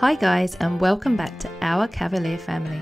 Hi guys and welcome back to our Cavalier family.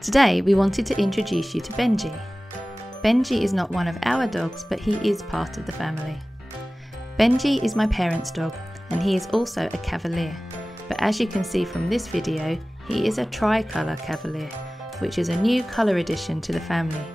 Today we wanted to introduce you to Benji. Benji is not one of our dogs but he is part of the family. Benji is my parents' dog and he is also a Cavalier but as you can see from this video he is a tricolour Cavalier which is a new colour addition to the family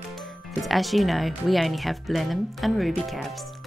because as you know we only have Blenheim and Ruby Cavs.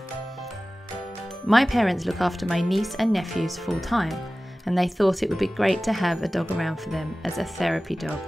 My parents look after my niece and nephews full time and they thought it would be great to have a dog around for them as a therapy dog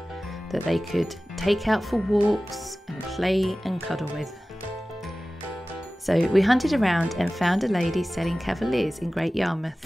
that they could take out for walks and play and cuddle with. So we hunted around and found a lady selling Cavaliers in Great Yarmouth,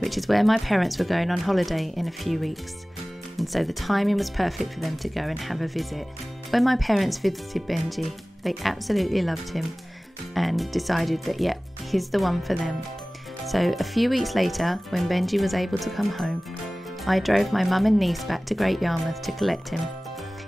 which is where my parents were going on holiday in a few weeks. And so the timing was perfect for them to go and have a visit. When my parents visited Benji, they absolutely loved him and decided that, yep, yeah, he's the one for them so, a few weeks later, when Benji was able to come home, I drove my mum and niece back to Great Yarmouth to collect him.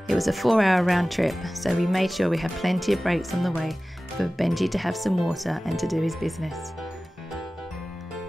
It was a four hour round trip, so we made sure we had plenty of breaks on the way for Benji to have some water and to do his business.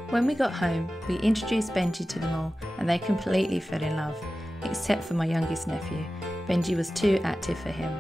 When we got home, we introduced Benji to them all and they completely fell in love, except for my youngest nephew. Benji was too active for him,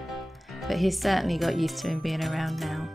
but he's certainly got used to him being around now.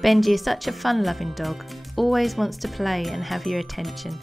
Benji is such a fun loving dog always wants to play and have your attention.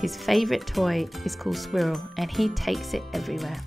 His favourite toy is called Squirrel and he takes it everywhere.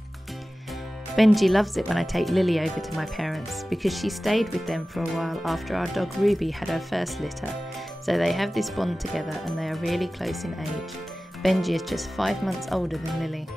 Benji loves it when I take Lily over to my parents because she stayed with them for a while after our dog Ruby had her first litter, so they have this bond together and they are really close in age. Benji is just five months older than Lily.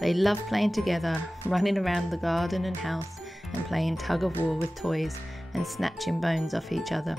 They love playing together, running around the garden and house and playing tug of war with toys and snatching bones off each other.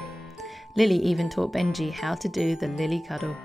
Lily even taught Benji how to do the Lily cuddle.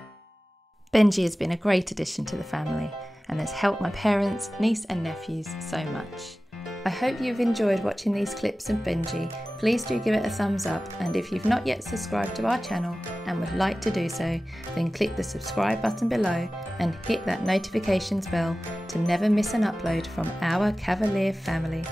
Benji has been a great addition to the family and has helped my parents, niece, and nephews so much. I hope you've enjoyed watching these clips of Benji. Please do give it a thumbs up, and if you've not yet subscribed to our channel and would like to do so, then click the subscribe button below and hit that notifications bell to never miss an upload from our Cavalier family.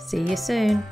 See you soon!